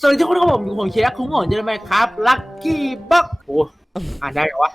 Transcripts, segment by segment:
สวัสดีทุกคนครับผมอยู่ผมเชียร์คุ้งหอนเจอไหมครับลัคกี้บ็อกโอ้อ่านได้เหรอวะ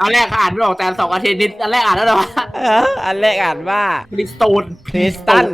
อันแรกอ่านไม่ออกแต่อันสองอาทิตย์นิดอันแรกอ่านแล้วเหรอวะเอออันแรกอ่านว่าบริสโตนเพสตัน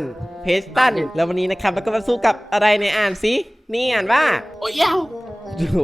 เพสตันแล้ววันนี้นะครับเราก็มาสู้กับอะไรในยอ่านสินี่อ่านว่า โอ้ยเย้า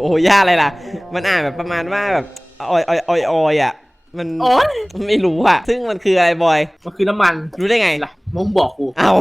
โอ้ยากอะไรล่ะ มันอ่านแบบประมาณว่าแบบออยออยออยออยอะ มันโอ้ยไม่รู้อะซึ่งมันคืออะไรบอย มันคือน้ำมันรู้ได้ไงล่ะมึงบอกกูเอา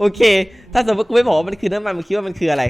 โอเค ถ้าสมมติกูไม่บอกว่ามันคือน้ำมันมึงคิดว่ามันคืออะไร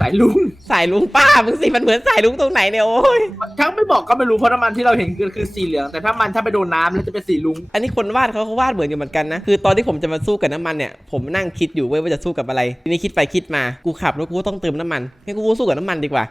สายลุงสายลุงป้ามึงสิมันเหมือนสายลุงตรงไหนเนี่ยโอ้ยทั้งไม่บอกก็ไม่รู้เพราะน้ำมันที่เราเห็นคือคือสีเหลือง แต่ถ้ามันถ้าไปโดนน้ำแล้วจะเป็นสีลุงอันนี้คนวาดเขาเขาวาดเหมือนกันเหมือนกันนะคือตอนที่ผมจะมาสู้กับน้ำมันเนี่ยผมนั่งคิดอยู่เว้ยว่าจะสู้กับอะไรทีนี้คิดไปคิดมากูขับรถกูก็ต้องเติมน้ำมันงั้นกูสู้กับน้ำมันดีกว่า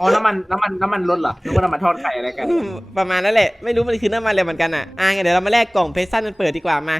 อ๋อน้ำมันน้ำมันน้ำมันรถเหรอนึกว่าน้ำมันทอดไข่อะไรกันประมาณนั้นแหละ ไม่รู้มันคือน้ำมันอะไรเหมือนกันอะ อะงั้นเดี๋ยวเรามาแลกกล่องเพชรสั้นมันเปิดดีกว่ามา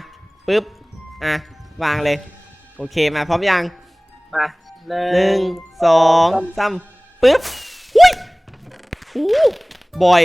ปึ๊บ อะ วางเลย โอเคมาพร้อมยังมาหหนึ่งสองสามปึ๊บหุ้ยหูบอย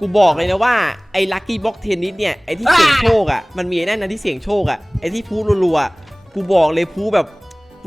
กูบอกเลยนะว่า ไอ้ลัคกี้บ็อกเทนนิสเนี่ย ไอ้ที่เสี่ยงโชคอะ มันมีไอ้นั่นนะที่เสี่ยงโชคอะ ไอ้ที่พูรัวๆอะกูบอกเลยพูแบบ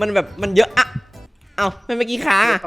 มันแบบ มันเยอะอะ เอ้าไม่เมื่อกี้ค้างอะ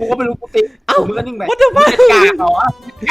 กูก็ไม่รู้กูติเอ้ามึงก็นิ่งไป What the fuck มึงจะกากเหรอ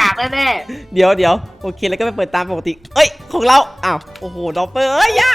กากแน่เดี๋ยวเดี๋ยวโอเคแล้วก็ไปเปิดตามปกติ เอ้ย ของเรา อ้าว โอ้โหดอปเปอร์เอ้ยอยา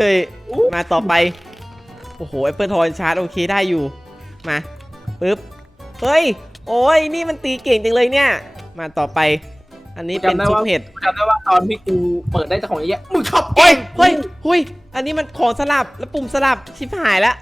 เฮ้ย มาต่อไป โอ้โหแอปเปิลทอนชาร์จโอเคได้อยู่ มา ปึ๊บ เฮ้ย โอ้ย นี่มันตีเก่งจังเลยเนี่ย มาต่อไป อันนี้เป็นซุปเห็ด ๆกูจำได้ว่าตอนที่กูเปิดได้แต่ของเยอะๆมึงชอบแกเฮ้ล้ยงเฮ้ยเฮ้ย อันนี้มันของสลับ แล้วปุ่มสลับ ชิบหายละ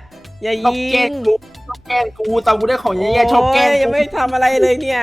อย่าชอบยิแกล้งงกูชอบแกล้งกูตอนกูได้ของเยอะๆชอบแกล้งโยกูยังไม่ทำอะไรเลยเนี่ย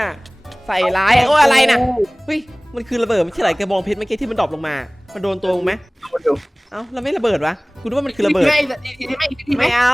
ใส่ร้ายโอ้ยอะไรน่ะเฮ้ยมันคือระเบิดไม่ใช่เหรอกระบองเพชรเมื่อกี้ที่มันดรอปลงมา มันโดนตัวมึงไหมเดี๋ยวเอ้าแล้วไม่ระเบิดวะกูนึกว่ามันคือระเบิด ไม่ทีนี้ไม่ทีนี้ไม่ไม่เอา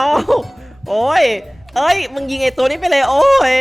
โอ้ย เอ้ย มึงยิงไอ้ตัวนี้ไปเลย โอ้ย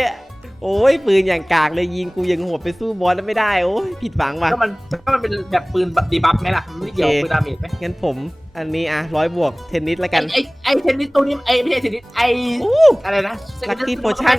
โอ้ยปืนอย่างกากเลยยิงกูยังโหดไปสู้บอสแล้วไม่ได้โอ้ยผิดหวังว่ะ ก็มันก็มันเป็นแบบปืนดีบัฟไหมล่ะ มันไม่ได้เกี่ยวกับปืนดาเมจไหมงั้นผมอันนี้อะร้อยบวกเทนนิสแล้วกันไอ้ไอ้เทนนิสตัวนี้ไอ้ไม่ใช่เทนนิสไอ้อู้อะไรนะลัคกี้โพชั่น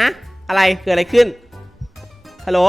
ฮะอะไรเกิดอะไรขึ้นฮัลโหล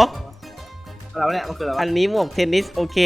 อะไรวะเนี่ยมันคืออะไรวะอันนี้หมวกเทนนิสโอเค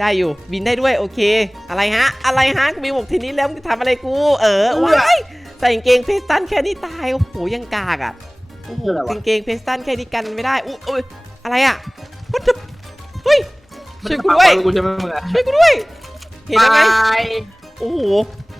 ได้อยู่บินได้ด้วยโอเค อะไรฮะ อะไรฮะกูมีหมวกเทนนิสแล้วมึงจะทำอะไรกู เออว้ายใส่กางเกงเพสตันแค่นี้ตายโอ้โหยังกากอะ โอ้โหคืออะไรวะกางเกงเพสตันแค่นี้กันไม่ได้อุ้ยอุ้ยอะไรอะ What the เฮ้ยช่วยกูด้วยกูใช่ไหมมึงอะช่วยกูด้วย เห็นไหมไปโอ้โห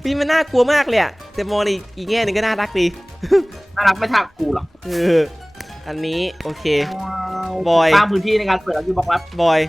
ปีมันน่ากลัวมากเลยอะแต่มองในอีกแง่หนึงก็น่ารักดีน่ารักไม่ทักกูหรอกเอออันนี้โอเคบอยสร้างพื้นที่ในการเปิดแล้วยูบอกรับบอย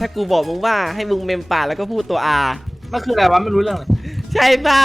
ถ้ากูบอกมึงว่าให้มึงเมมป่าแล้วก็พูดตัว R มันคืออะไรวะไม่รู้เรื่องเลย ใช่เปล่า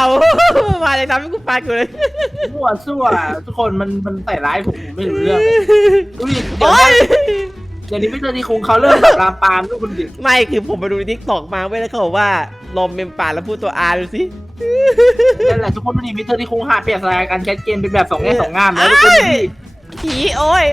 มาเลยทำให้กูปากูเลย มั่วซั่วทุกคนมันมันใส่ร้ายผมผมไม่รู้เรื่องดูดิเดี๋ยวโอ๊ยเดี๋ยวนี้ไม่เจอที่คงเขาเริ่มแบบลามปามด้วยคุณดิไม่คือผมไปดูในทิกตอกมาเว้ยแล้วเขาบอกว่าลองเมมป่าแล้วพูดตัว R ดูสินั่นแหละทุกคนมันดีมิเตอร์ที่คงหาเปลี่ยนสไตล์การแคสเกมเป็นแบบสองแง่สองงามแล้วทุกคนดูดิผีโอ้ย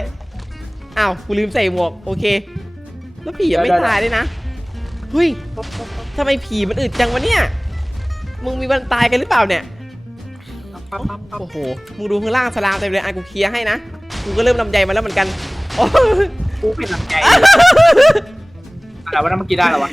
อ้าวกูลืมใส่หมวกโอเค แล้วผียังไม่ตายเลยนะเฮ้ยทำไมผีมันอึดจังวะเนี่ย มึงมีวันตายกันหรือเปล่าเนี่ย ปั๊บปั๊บปั๊บโอ้โห มึงดูข้างล่างสลามเต็มเลยอะกูเคลียร์ให้นะ กูก็เริ่มลำใยมาแล้วเหมือนกันโอ้ยกูเป็นหนังใจอะไรวะนั่นเมื่อกี้ได้แล้ววะ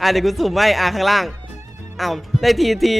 อะเดี๋ยวกูสุ่มให้อะข้างล่างอ้าวได้ทีที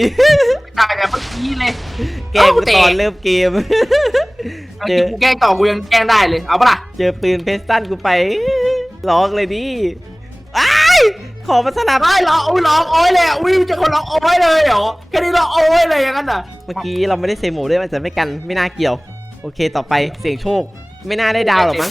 ตายแต่เมื่อกี้เลยแกล้งกูตอนเริ่มเกมเมื่อกี้กูแกล้งต่อกูยังแกล้งได้เลย เอาปะล่ะ เจอปืนเพสตันกูไปร้องเลยดิอ้าย ขอมาสลับไม่ร้องโอ้ยร้องโอ้ยเลยอะอุ้ยจะคนร้องโอ้ยเลยเหรอแค่นี้ร้องโอ้ยเลยอย่างนั้นเหรอเมื่อกี้เราไม่ได้เซโมด้วยมันจะไม่กันไม่น่าเกี่ยว โอเคต่อไปเสียงโชค ไม่น่าได้ดาวหรอกมั้ง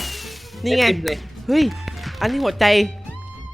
นี่ไงเต็มเลยเฮ้ย อันนี้หัวใจ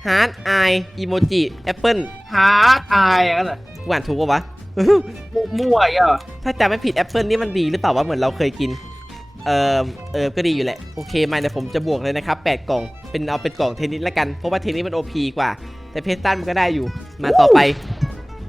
ฮาร์ดไออีโมจิแอปเปิลฮาร์ดอายอย่างนั้นเหรอหวานถูกปะวะ มั่วๆอย่างเงี้ยเหรอถ้าจำไม่ผิดแอปเปิลนี่มันดีหรือเปล่าวะเหมือนเราเคยกิน เออเออก็ดีอยู่แหละ โอเคมาเดี๋ยวผมจะบวกเลยนะครับ 8 กล่องเป็นเอาเป็นกล่องเทนนิสละกัน เพราะว่าเทนนิสมัน OP กว่า แต่เพชรตันมันก็ได้อยู่ มาต่อไป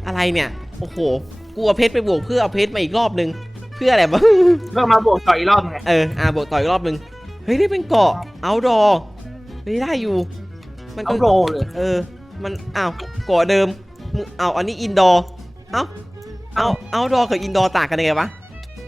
อะไรเนี่ย โอ้โห กูเอาเพชรไปบวกเพื่อเอาเพชรมาอีกรอบนึง เพื่ออะไรวะ เพิ่งมาบวกต่ออีกรอบนึงไง เออ อ่าบวกต่ออีกรอบนึง เฮ้ย ได้เป็นเกาะเอาดอเฮ้ยได้อยู่ มันเอาก็โรเลย เออ มัน อ้าว เกาะเดิมมึงเอาอันนี้อินดอร์เอ้า เอาเอาดอกับอินดอร์ต่างกันยังไงวะ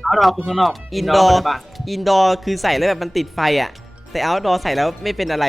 เอาดอคือข้างนอก Indoor ในบ้านอินดอร์คือใส่แล้วแบบมันติดไฟอะ แต่เอาดอใส่แล้วไม่เป็นอะไร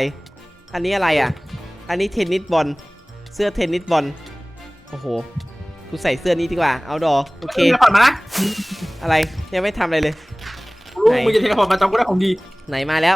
อันนี้อะไรอะ อันนี้เทนนิสบอล เสื้อเทนนิสบอลโอ้โหกูใส่เสื้อนี้ดีกว่าเอาดอโอเคเทเลพอร์ตมานะอะไรยังไม่ทำอะไรเลยรู้มึงจะเทเลพอร์ตมาจำกูได้ของดีไหนมาแล้ว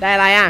ได้อะไรอะ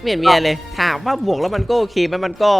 ไม่เห็นมีอะไรเลยถามว่าบวกแล้วมันก็โอเคไหมมันก็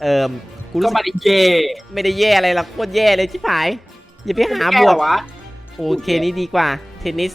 เอ่อกูก็รู้สึมากดิเย่ไม่ได้แย่อะไรหรอกโคตรแย่เลยชิบหายอย่าไปหาบวกวะโอเคนี้ดีกว่า เทนนิส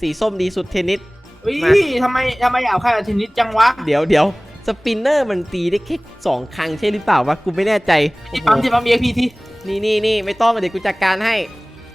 สีส้มดีสุดเทนนิส เฮ้ยมา ทำไมทำไมอยากเข้ากับเทนนิสจังวะเดี๋ยวเดี๋ยว สปินเนอร์มันตีได้แค่สองครั้งใช่หรือเปล่าวะกูไม่แน่ใจโอ้ที่โหปั๊มที่ปั๊มเอ็กพีที่นี่นี่นี่ไม่ต้องมาเดี๋ยวกูจัดการให้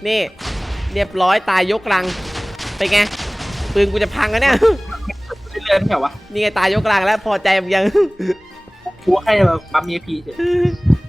นี่ เรียบร้อยตายยกลังไปนไงปืนกูจะพังแล้วเนี่ย เรื่อยๆไม่ใช่เหรอวะนี่ไงตายยกลังแล้วพอใจมึงยัง กูให้แบบปั๊มเอ็กพีเฉย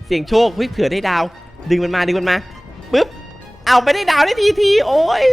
เสียงโชคเฮ้ยเผื่อได้ดาว ดึงมันมาดึงมันมาปึ๊บเอาไปได้ดาวได้ทีทีโอ้ย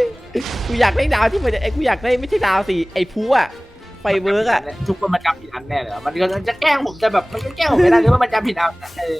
กูอยากได้ดาวที่มันจะไอ้กูอยากได้ไม่ใช่ดาวสิไอ้พูอะ ไฟเวิร์กอะทุกคนมันจำผิดอันแน่เลยมันก็จะแกล้งผมจะแบบมันก็แกล้งผมไม่ได้เลยว่ามันจำผิดอันเออ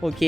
โอเค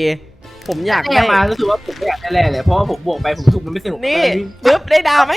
ผมอยากแกล้ได้งมารู้สึกว่าผมไม่อยากได้แน่เลยเพราะว่าผมบวกไปผมถูกมันไม่สนุกนี่ปึ๊บได้ดาวไหม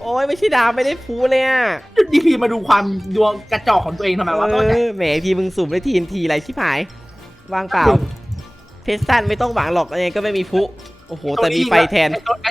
โอ้ยไม่ใช่ดาวไม่ได้พูเลยอะดีพีมาดูความดวงกระจอกของตัวเองทำไมวะต้องเออแหมพี่มึงสุ่มได้ทีนทีไรชิบหายวางเปล่าเทสตันไม่ต้องหวังหรอกยังไงก็ไม่มีพลุโอ้โหแต่มีไฟแทนไอ้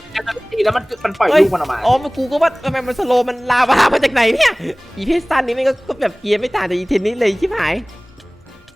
ตัวไอ้ตัวตีแล้วมันมันปล่อยเฮ้ยลูกมันออกมาอ๋อมากูก็ว่าทำไมมันสโลว์มันลาวามาจากไหนเนี่ยอีเทสตันนี่มันก็ก็แบบเกียร์ไม่ต่างจากอีเทนนิสเลยชิบหาย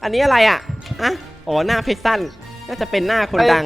อันนี้อะไรอะอะอ๋อหน้าเพชรตันน่าจะเป็นหน้าคนดัง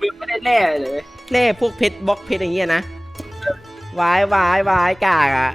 มึงไม่ได้แน่เลยเล่พวกเพชรบล็อกเพชรอย่างเงี้ยนะวายวายวายกากอะ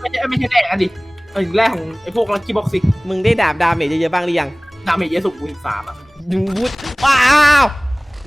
ไม่ใช่ไม่ใช่แน่อันดิเออแรกของไอ้พวกลักกี้บ็อกซิ่งมึงได้ดาบดาเมจเยอะๆบ้างหรือยังดาเมจเยอะสุดกูสิบสามอะดึงวุดว้าว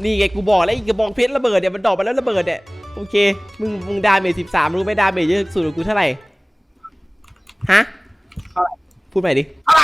นี่ไงกูบอกแล้วอีกกระบองเพชรระเบิดเนี่ยมันดอกมาแล้วระเบิดเนี่ย โอเค มึงมึงดาเมจสิบสามรู้ไหมดาเมจเยอะสุดของกูเท่าไหร่ ฮะพูดใหม่ดิ อะไร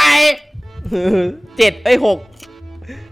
เจ็ดเอ้ยหก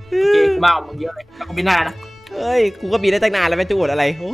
โอเคกูมาเอามึงเยอะเลยแล้วกูบินหน้านะเอ้ย กูก็บินได้ตั้งนานแล้วไม่จะอวดอะไรโอ้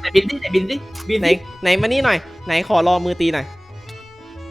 แต่บินดิแต่บินดิบินไหนดิไหนมานี่หน่อย ไหนขอรอมือตีหน่อย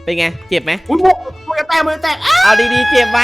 เป็นไง เจ็บไหมอุ้ยพวกมึงจะแตกมึงจะแตกอะเอาดีๆเจ็บไหม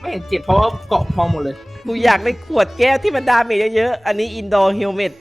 ไม่เห็นเจ็บเพราะว่าเกาะพองหมดเลย กูอยากได้ขวดแก้วที่มันดาเมจเยอะๆ อันนี้อินดอร์เฮลเมต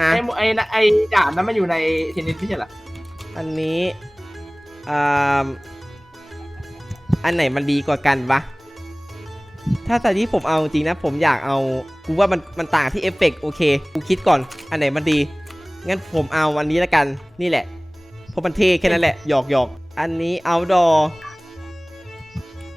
อะไอ้ไอ้ไอ้ด่านนั้นมันอยู่ในเทนนิสไม่ใช่เหรออันนี้อ่าอันไหนมันดีกว่ากันวะ ถ้าแต่ที่ผมเอาจริงนะ ผมอยากเอา กูว่ามันมันต่างที่เอฟเฟกต์โอเค กูคิดก่อน อันไหนมันดี งั้นผมเอาอันนี้ละกัน นี่แหละ เพราะมันเท่แค่นั้นแหละ หยอกหยอก อันนี้ outdoor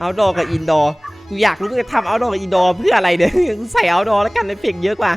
outdoor กับ indoor กูอยากรู้ว่าจะทำ outdoor กับ indoor เพื่ออะไรเนี่ย กูใส่ outdoor แล้วกันเอฟเฟกต์เยอะกว่า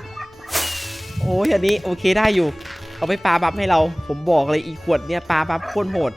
โอ้ยอันนี้โอเคได้อยู่ เอาไปปาบัฟให้เรา ผมบอกเลยอีขวดเนี่ยปาบัฟโคตรโหด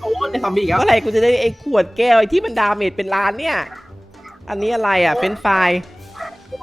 โอ้ในซอมบี้อีกแล้วเมื่อไหร่กูจะได้ไอ้ขวดแก้วไอ้ที่มันดาเมจเป็นล้านเนี่ย อันนี้อะไรอะเป็นไฟราย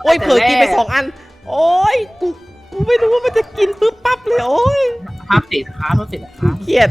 โอ้ยเผลอกินไปสองอัน โอ้ยกูกูไม่รู้ว่ามันจะกินปึ๊บปั๊บเลยโอ้ยห้ามติดนะครับห้ามติดนะครับเครียด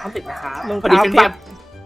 ห้ามติดนะครับรองพอดีเท้าเป็นเพฝ่ายชร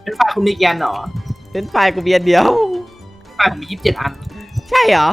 เป็นฝ่ายคุณมีแกนเหรอเป็นไฟรายกูเบียร์เดียวฝ่ายผมมียี่สิบเจ็ดอัน ใช่เหรอ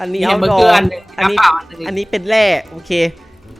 อันนี้มีเอาแฮมเบอร์ดอเกอร์อันหนึ่งอันนี้น้ำเปล่าอันหนึ่งอันนี้เป็นแร่โอเค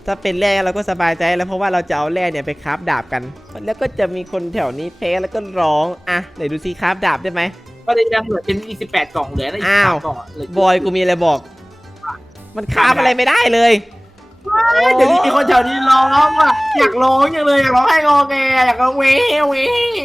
ถ้าเป็นแร่เราก็สบายใจแล้วเพราะว่าเราจะเอาแร่เนี่ยไปคราฟดาบกัน แล้วก็จะมีคนแถวนี้แพ้แล้วก็ร้องอะไหนดูซิคราฟดาบได้ไหมก็ได้ยังเหลือเป็นยี่สิบแปดกล่องเหลือแล้วอีกอ้าสาวมกล่องอะเหลืบอยกูมีอะไรบอก มันคราฟอะไรไม่ได้เลยเฮ้ยเดี๋ยวนี้มีคนแถวนี้ร้องอะอยากร้องยังเลยอยากร้องให้งอแงอยากร้องเว้เว้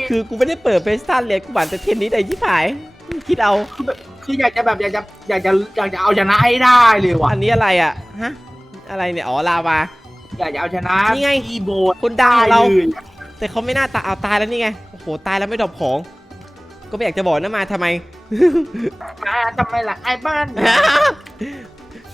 คือกูไม่ได้เปิดเฟสตันเลยกูหวานแต่เทนนิสไอ้ที่ผาย คิดเอา คืออยากจะแบบอยากจะอยากจะอยากจะเอาชนะให้ได้เลยว่ะ อันนี้อะไรอะฮะ อะไรเนี่ยอ๋อลาวา อยากจะเอาชนะนี่ไง อีโบดคนดังได้ของเรา เลยแต่เขาไม่น่าตายเอาตายแล้วนี่ไงโอ้โหตายแล้วไม่ดรอปของ ก็ไม่อยากจะบอกนะมาทำไม มาทำไมล่ะไอ้บ้าน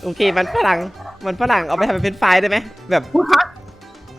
โอเคมันฝรั่งมันฝรั่งเอาไปทำเป็นเฟรนช์ฟรายได้ไหมแบบพูดครับ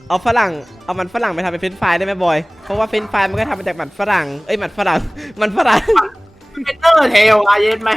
เอาฝรั่งเอามันฝรั่งไปทำเป็นเฟรนช์ฟรายได้ไหมบอยเพราะว่าเฟรนช์ฟรายมันก็ทำมาจากมันฝรั่งเอ้ยมันฝรั่ง มันฝรั่ง เป็นเตอร์เทลอะเย็นไหม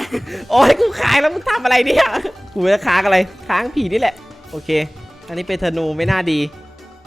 โอ้ยกูขายแล้วมึงทำอะไรเนี่ย กูจะค้างอะไร ค้างผีนี่แหละ โอเค อันนี้เป็นธนูไม่น่าดี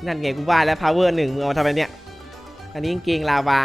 นั่นไงกูว่าแล้ว power หนึ่งมึงเอามาทำอะไรเนี่ย อันนี้กางเกงลาวา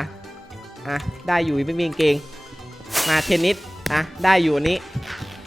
อะ ได้อยู่ไม่มีกางเกง มาเทนนิส อะ ได้อยู่อันนี้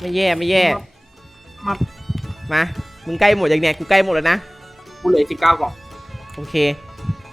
ไม่แย่ไม่แย่ มา มา มึงใกล้หมดอย่างเนี้ยกูใกล้หมดแล้วนะ กูเหลือสิบเก้ากล่อง โอเค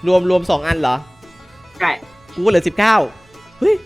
รวมรวมสองอันเหรอ ใช่ กูก็เหลือสิบเก้าเฮ้ย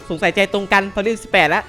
สงสัยใจตรงกันตอนนี้สิบแปดแล้ว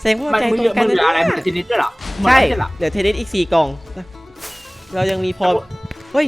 แสดงว่ามันใจมึงตรเหลืองกันมึงเหลืออะไรนะมึงเหลือเทนนิสด้วยเหรอใช่มึงเหลือเหรอ เดี๋ยวเทนนิสอีกสี่กล่องเรายังมีพอเฮ้ย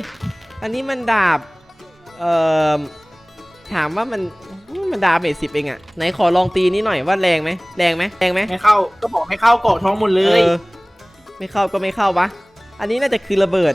อันนี้มันดาบเอ่อถามว่ามันอืมันดาเมจสิบเองอะไหนขอลองตีนี้หน่อยว่าแรงไหมแรงไหมแรงไหม ไม่เข้าก็บอกไม่เข้าเกาะท้องหมดเลย ออไม่เข้าก็ไม่เข้าวะ อันนี้น่าจะคือระเบิด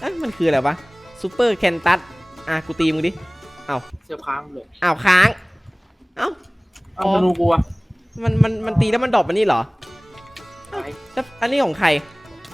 เอ๊ะมันคืออะไรวะซูเปอร์แคนตัสอะกูตีมึงดิเสียบค้างเลย อ้าวค้างเอ้า เอาอ๋อธนูกูอะมันมันมันตีแล้วมันดรอปอันนี้เหรอไปแล้วอันนี้ของใคร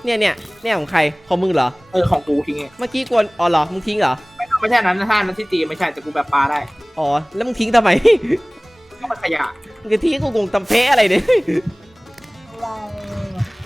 เนี่ยเนี่ยเนี่ยของใครของมึงเหรอ เออของกูทิ้งไงเมื่อกี้กวนอ๋อเหรอ มึงทิ้งเหรอ ไม่ไม่ใช่อันนั้นท่านั้นที่ตีไม่ใช่แต่กูแบบปลาได้ อ๋อ แล้วมึงทิ้งทำไม ก็มันขยะ มึงจะทิ้งกูงงตำเพะอะไรเนี่ย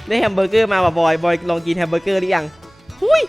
ได้แฮมเบอร์เกอร์มาว่ะบอย บอยลองกินแฮมเบอร์เกอร์หรือยังหุย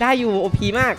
ได้อยู่โอพีมาก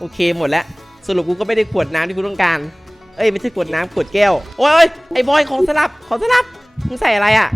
โอเคหมดแล้ว สรุปกูก็ไม่ได้ขวดน้ำที่กูต้องการ เอ้ยไม่ใช่ขวดน้ำขวดแก้วโอ้ยโอ้ยไอ้บอยของสลับของสลับมึงใส่อะไรอะ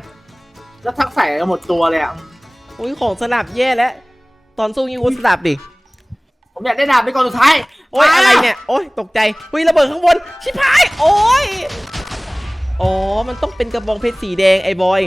แล้วทักใส่กันหมดตัวเลยอะโอ้ยของสลับแย่แล้วตอนสู้ยิงกูสลับดิผมอยากได้ดาบไปก่อนสุดท้ายโอ้ยอะไรเนี่ยโอ้ยตกใจหุยระเบิดข้างบนชิบหายโอ้ยอ๋อมันต้องเป็นกระบองเพชรสีแดงไอ้บอย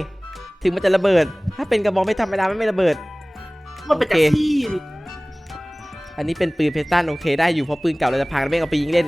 ถึงมันจะระเบิด ถ้าเป็นกระบองเพชรธรรมดาไม่ไม่ระเบิดมันเป็นจากโอเคที่ดิอันนี้เป็นปืนเพชรตันโอเคได้อยู่เพราะปืนเก่าเราจะพังแล้วแม่งเอาไปยิงเล่น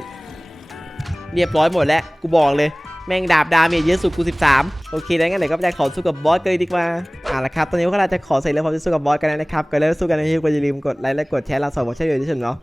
เรียบร้อยหมดแล้วกูบอกเลยแม่งดาบดาเมจเยอะสุดกู 13 โอเคได้งั้นเดี๋ยวก็ไปขอสู้กับบอสกันเลยดีกว่าอะละครับ ตอนนี้พวก็เราจะขอใส่เรื่องความจะสู้กับบอสกันแล้วนะครับก็เริ่มสู้กันในที่ก็อย่าลืมกดไลค์และกดแชร์เราสองบอกใช่เลยที่สุดเนาะ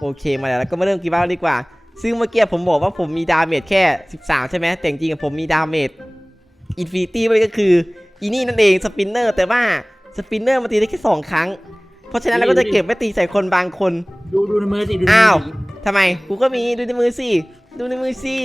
โอเคมาแล้วแล้วก็มาเริ่มกีบ้าดีกว่า ซึ่งเมื่อกี้ผมบอกว่าผมมีดาเมจแค่ 13 ใช่ไหมแต่จริงๆผมมีดาเมจอินฟินิตี้ไปก็คืออีนี่นั่นเองสปินเนอร์แต่ว่าสปินเนอร์มันตีได้แค่สองครั้ง เพราะฉะนั้นเราก็จะเก็บไว้ตีใส่คนบางคน ดูดูในมือสิดูในอ้าวมือสิทำไมกูก็มีดูในมือสิ ดูในมือสิ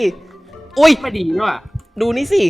อุ้ย ไม่ดีด้วยดูนี่สิ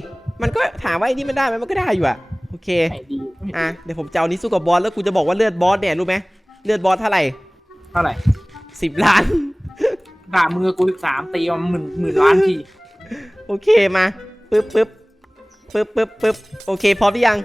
มันก็ถามว่าไอ้นี่มันได้ไหมมันก็ได้อยู่อะโอเคไม่ดีไม่ดีอะ เดี๋ยวผมจะเอานี้สู้กับบอสแล้วกูจะบอกว่าเลือดบอสเนี่ยรู้ไหมเลือดบอสเท่าไหร่เท่าไหร่สิบล้านดาบมือกูสิบสามตีมันหมื่นหมื่นล้านทีโอเคมาปึ๊บปึ๊บปึ๊บปึ๊บปึ๊บโอเคพร้อมหรือยัง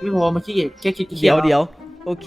ไม่พอมาขี้เกียจแค่คิดเดี๋ยวเดี๋ยวโอเค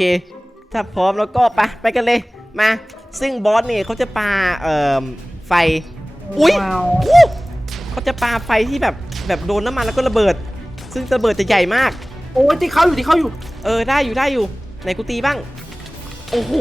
ถ้าพร้อมแล้วก็ไปไปกันเลย มา ซึ่งบอสเนี่ยเขาจะปาเอ่อไฟ อุ๊ยว้าวอู้เขาจะปาไฟที่แบบแบบโดนน้ำมันแล้วก็ระเบิด ซึ่งระเบิดจะใหญ่มาก โอ้ยที่เขาอยู่ที่เขาอยู่ เออได้อยู่ได้อยู่ไหนกูตีบ้าง โอ้โห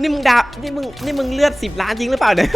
นี่มึงดาบนี่มึงนี่มึงเลือดสิบล้านจริงหรือเปล่าเนี่ย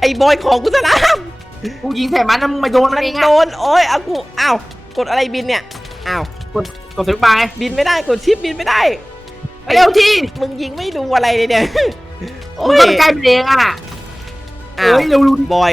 ไอ้บอยของกูซะนะกูยิงใส่มันนะมึงมาโดนมันมันเองโดอะนโอ้ยเอากูอ้าวกดอะไรบินเนี่ยอ้าวกดกดสวิตช์บาร์ไงบินไม่ได้กดชิปบินไม่ได้เร็วที่มึงยิงไม่ดูอะไรเลยเนี่ยโอ้มึงยก็ไปใกล้เป็นเองอะ อ้าวเอ้ยเร็วดูดิ บอย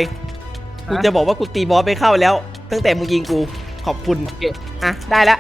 ฮะกูจะบอกว่ากูตีบอสไปเข้าแล้ว ตั้งแต่มึงยิงกูขอบคุณโอเค อะได้แล้ว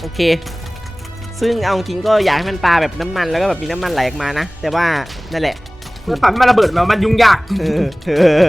โอเค ซึ่งเอาจริงก็อยากให้มันปลาแบบน้ำมันแล้วก็แบบมีน้ำมันไหลออกมานะ แต่ว่านั่นแหละเมื่อปรับให้มันระเบิดมามันยุ่งยาก เออเออ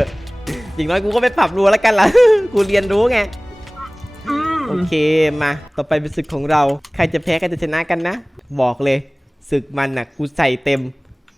อย่างน้อยกูก็ไปปรับรัวแล้วกันล่ะ กูเรียนรู้ไง อืมโอเคมา ต่อไปเป็นศึกของเรา ใครจะแพ้ใครจะชนะกันนะ บอกเลย ศึกมันน่ะ กูใส่เต็ม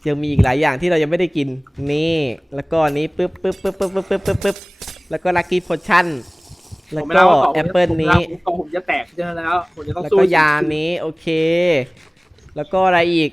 ยังมีอีกหลายอย่างที่เรายังไม่ได้กิน นี่แล้วก็อันนี้ปึ๊บปึ๊บปึ๊บปึ๊บปึ๊บปึ๊บปึ๊บปึ๊บแล้วก็ลัคกี้พอชั่นแล้วผมไม่ก็เล่าว่าแอปเปิลนี้ผมผมจะแตกเจอแล้วผมจะต้องแล้วสู้ก็ยานี้โอเค แล้วก็อะไรอีก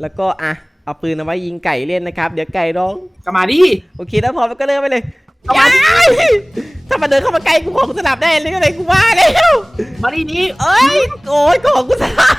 แล้วก็อะเอาปืนเอาไว้ยิงไก่เล่นนะครับ เดี๋ยวไก่ร้องกลับมาดิโอเคแล้วพร้อมแล้วก็เริ่มไปเลย เอามาดิย้ายถ้ามาเดินเข้ามาใกล้กูของสนับได้เลยก็เลยกูว่าแล้วมาดินี้เอ้ยโอ้ยของกูสนับ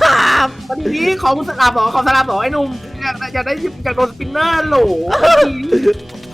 มาดินี้ขอคุณสลับเหรอขอสลับเหรอไอ้หนุ่มอยากอยากได้อยากโดนสปินเนอร์โหลมาดิ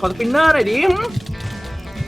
ขอสปินเนอร์หน่อยดิ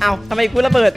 เอ้าทำไมกูระเบิด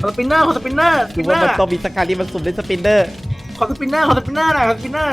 ขอสปินเนอร์ขอสปินเนอร์สกูปินเนอว่ามันร์ต้องมีสกการที่มันสุ่มได้สปินเดอร์ขอสปินเนอร์ขอสปินเนอร์หน่อยขอสปินเนอร์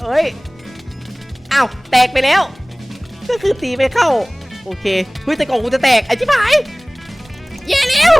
เอ้ยอ้าวแตกไปแล้ว ก็คือตีไม่เข้า โอเคเฮ้ยแต่กล่องกูจะแตกไอ้ชิบหายเย้เร็ว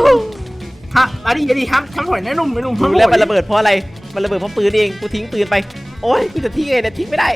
ฮะมาดิอย่าดิครับทำถอยแน่หนุ่มไอ้หนุ่มรู้แล้วมันระเบิดเพราะอะไร มันระเบิดเพราะปืนเองกูทิ้งปืนไป โอ้ยกูจะทิ้งไงเนี่ยทิ้งไม่ได้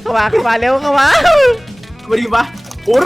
เข้ามาเข้ามาเร็วเข้ามามาดิวะโอ้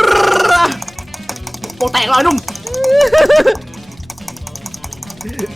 โหแตกเลยหนุ่ม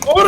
โอ้ย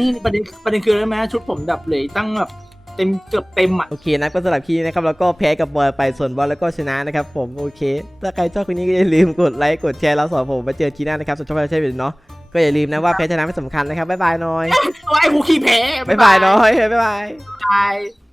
นี่ประเด็นประเด็นคืออะไรไหมชุดผมแบบเหลยตั้งแบบ เต็มเกือบเต็มอะ โอเคนะก็สำหรับพี่นะครับแล้วก็แพ้กับบอยไปส่วนบอลแล้วก็ชนะนะครับผมโอเค ถ้าใครชอบคลิปนี้ก็อย่าลืมกดไลค์กดแชร์แล้วสอนผมมาเจอทีหน้านะครับส่วนช่องเราใช่ไหมเนาะก็อย่าลืมนะว่าแพ้ชนะไม่สำคัญนะครับบ๊ายบายน้อยเอาไอ้กูขี้แพ้บ๊ายบายน้อยบ๊ายบาย บาย